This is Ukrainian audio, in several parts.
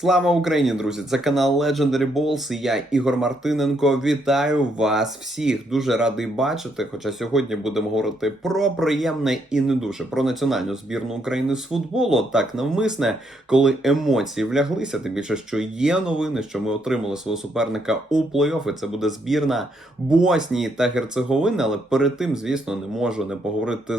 Слава Україні, друзі! Це канал Legendary Balls і я Ігор Мартиненко. Вітаю вас всіх. Дуже радий бачити. Хоча сьогодні будемо говорити про приємне і не дуже про національну збірну України з футболу. Так навмисне, коли емоції вляглися. Тим більше, що є новини, що ми отримали свого суперника у плей-офф. І Це буде збірна Боснії та Герцеговини. Але перед тим, звісно, не можу не поговорити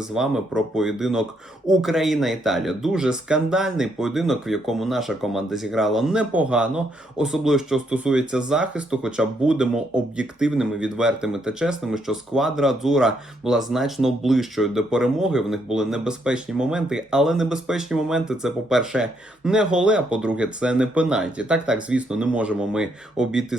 з вами про поєдинок Україна-Італія. Дуже скандальний поєдинок, в якому наша команда зіграла непогано, особливо що стосується захисту. Хоча будемо об'єктивними, відвертими та чесними, що сквадра Дзура була значно ближчою до перемоги. В них були небезпечні моменти, але небезпечні моменти це, по-перше, не голи, а по-друге, це не пенальті. Так, так, звісно, не можемо ми обійти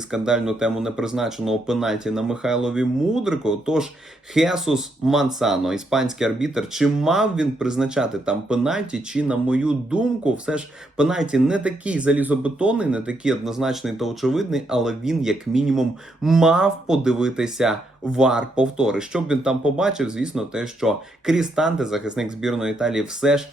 скандальну тему непризначеного пенальті на Михайлові Мудрику. Тож Хесус Мансано, іспанський арбітр, чи мав він призначати там пенальті, чи на мою думку, все ж пенальті не такий залізобетонний, не такий однозначний та очевидний, але він, як мінімум, мав подивитися вар повтори. Що б він там побачив, звісно, те, що Крістанте, захисник збірної Італії, все ж.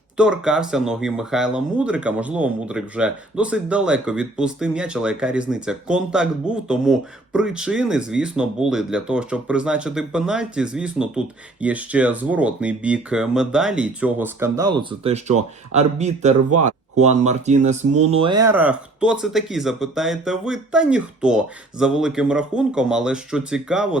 Торкався ноги Михайла Мудрика. Можливо, Мудрик вже досить далеко відпустив м'яч, але яка різниця? Контакт був, тому причини, звісно, були для того, щоб призначити пенальті. Звісно, тут є ще зворотний бік медалі цього скандалу. Це те, що арбітер ВАР Хуан Мартінес Мунуера. Хто це такий? Запитаєте ви? Та ніхто за великим рахунком. Але що цікаво,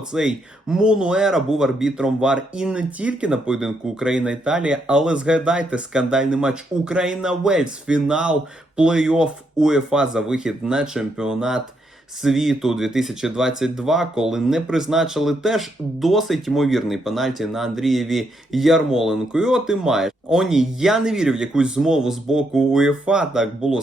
цей Мунуера був арбітром ВАР і не тільки на поєдинку Україна-Італія, але згадайте скандальний матч Україна-Вельс, фінал плей-офф УЄФА за вихід на чемпіонат. Світу 2022, коли не призначили теж досить ймовірний пенальті на Андрієві Ярмоленко. І от і маєш. О, ні, я не вірю в якусь змову з боку УЄФА. Так було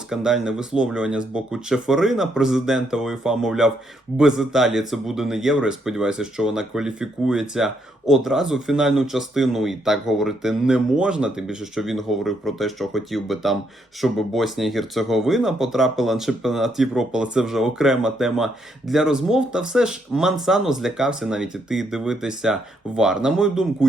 скандальне висловлювання з боку Чеферина, президента УЄФА, мовляв, без Італії це буде не євро. Я сподіваюся, що вона кваліфікується одразу в фінальну частину. І так говорити не можна. Тим більше, що він говорив про те, що хотів би там, щоб Боснія і Герцеговина потрапила на чемпіонат Європи, але це вже окрема тема для розмов. Та все ж Мансано злякався навіть іти дивитися вар. На мою думку,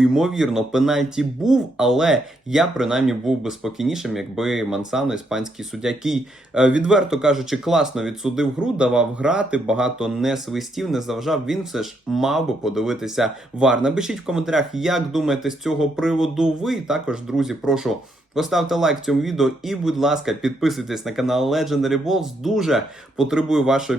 ймовірно, пенальті був, але я принаймні був би спокійнішим, якби Мансано, іспанський суддя, який, е, відверто кажучи, класно відсудив гру, давав грати, багато не свистів, не заважав. Він все ж мав би подивитися вар. Напишіть в коментарях, як думаєте з цього приводу ви. І також, друзі, прошу. Поставте лайк цьому відео і, будь ласка, підписуйтесь на канал Legendary Balls. Дуже потребую вашої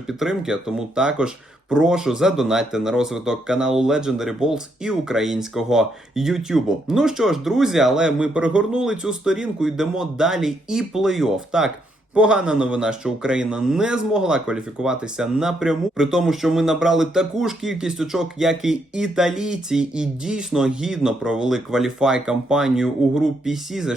підтримки, тому також прошу задонатьте на розвиток каналу Legendary Balls і українського YouTube. Ну що ж, друзі, але ми перегорнули цю сторінку, йдемо далі. І плей-офф. Так. Погана новина, що Україна не змогла кваліфікуватися напряму, при тому, що ми набрали таку ж кількість очок, як і італійці, і дійсно гідно провели кваліфай кампанію у групі Сі, за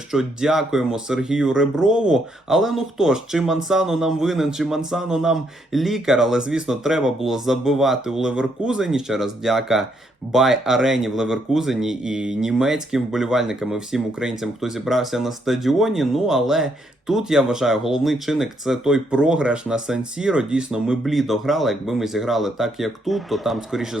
що дякуємо Сергію Реброву. Але ну хто ж, чи Мансано нам винен, чи Мансано нам лікар? Але звісно, треба було забивати у Леверкузені. Ще раз дяка Бай Арені в Леверкузені і німецьким вболівальникам, і всім українцям, хто зібрався на стадіоні. Ну але тут я вважаю, головний чинник це той програш на Сан-Сіро. Дійсно, ми блідо грали. Якби ми зіграли так, як тут, то там скоріше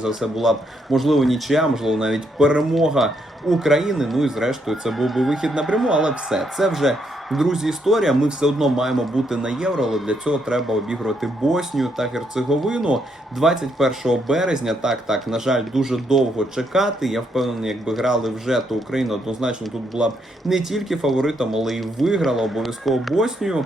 за все була б можливо нічия, можливо, навіть перемога України. Ну і зрештою, це був би вихід напряму, але все це вже. Друзі, історія. Ми все одно маємо бути на євро, але для цього треба обігрувати Боснію та Герцеговину 21 березня. Так, так, на жаль, дуже довго чекати. Я впевнений, якби грали вже, то Україна однозначно тут була б не тільки фаворитом, але й виграла обов'язково Боснію.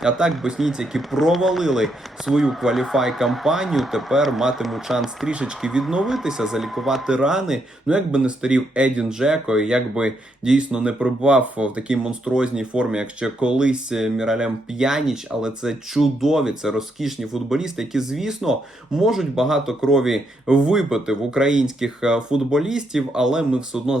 А так, боснійці, які провалили свою кваліфай кампанію, тепер матимуть шанс трішечки відновитися, залікувати рани. Ну, якби не старів Едін Джеко, якби дійсно не прибував в такій монструозній формі, як ще колись Міралем П'яніч, але це чудові, це розкішні футболісти, які, звісно, можуть багато крові випити в українських е, футболістів, але ми все одно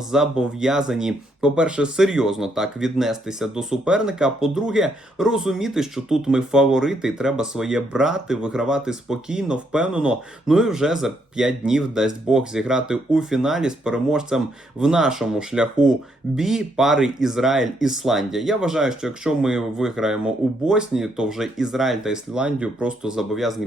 зобов'язані. По-перше, серйозно так віднестися до суперника. По-друге, розуміти, що тут ми фаворити, і треба своє брати, вигравати спокійно, впевнено. Ну і вже за 5 днів дасть Бог зіграти у фіналі з переможцем в нашому шляху бі пари Ізраїль-Ісландія. Я вважаю, що якщо ми виграємо у Боснії, то вже Ізраїль та Ісландію просто зобов'язані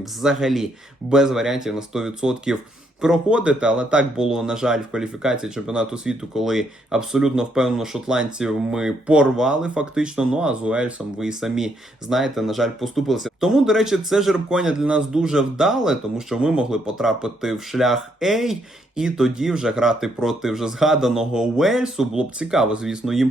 взагалі без варіантів на 100% проходити, але так було, на жаль, в кваліфікації чемпіонату світу, коли абсолютно впевнено шотландців ми порвали фактично. Ну а з Уельсом ви і самі знаєте, на жаль, поступилися. Тому, до речі, це жеребкування для нас дуже вдале, тому що ми могли потрапити в шлях A, і тоді вже грати проти вже згаданого Уельсу. Було б цікаво, звісно, їм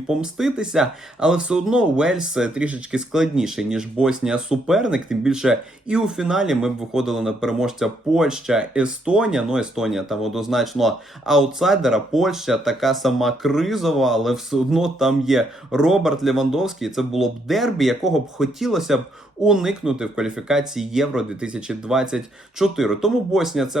помститися, але все одно Уельс е, трішечки складніший, ніж Боснія суперник. Тим більше і у фіналі ми б виходили на переможця Польща, Естонія. Ну, Естонія там однозначно аутсайдера. Польща така сама кризова, але все одно там є Роберт Левандовський. Це було б дербі, якого б хотілося б уникнути в кваліфікації Євро 2024. Тому Боснія це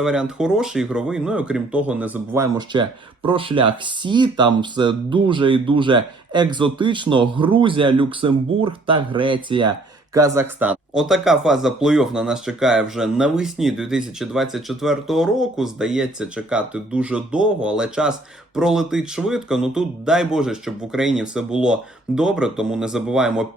варіант хороший, ігровий. Ну і окрім того, не забуваємо ще про шлях Сі. Там все дуже і дуже екзотично. Грузія, Люксембург та Греція. Казахстан. Отака фаза плей-офф на нас чекає вже навесні 2024 року. Здається, чекати дуже довго, але час пролетить швидко. Ну тут дай Боже, щоб в Україні все було добре. Тому не забуваємо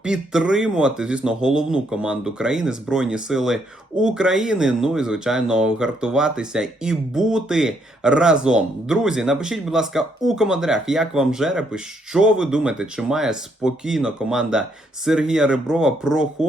підтримувати, звісно, головну команду країни, Збройні Сили України. Ну і звичайно, гартуватися і бути разом. Друзі, напишіть, будь ласка, у коментарях, як вам жерепи, що ви думаєте, чи має спокійно команда Сергія Реброва проходити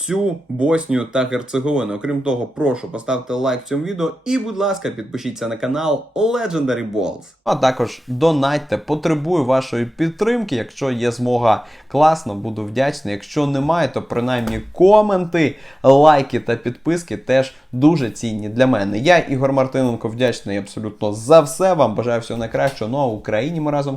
цю Боснію та Герцеговину. Окрім того, прошу поставте лайк цьому відео і, будь ласка, підпишіться на канал Legendary Balls. А також донатьте, потребую вашої підтримки. Якщо є змога, класно, буду вдячний. Якщо немає, то принаймні коменти, лайки та підписки теж дуже цінні для мене. Я, Ігор Мартиненко, вдячний абсолютно за все. Вам бажаю всього найкращого. Ну а Україні ми разом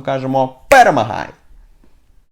кажемо перемагай!